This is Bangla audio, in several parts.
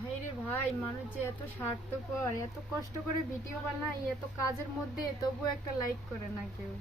ভাই রে ভাই, মানুষ যে এত স্বার্থপর, এত কষ্ট করে ভিডিও বানাই এত কাজের মধ্যে, তবু একটা লাইক করে না কেউ।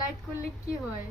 লাইক করলে কি হয়?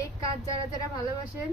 এই কাজ যারা যারা ভালোবাসেন,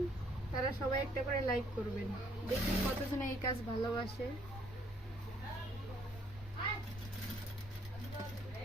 তারা সবাই একটা করে লাইক করবেন। দেখি কতজনে এই কাজ ভালোবাসে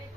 এই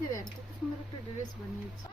যে দেখ কত সুন্দর একটা ড্রেস বানিয়েছি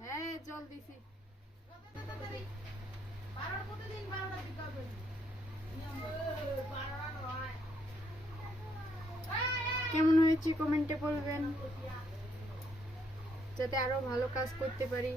হ্যাঁ জল দিছি কেমন হয়েছে কমেন্টে বলবেন যাতে আরও ভালো কাজ করতে পারি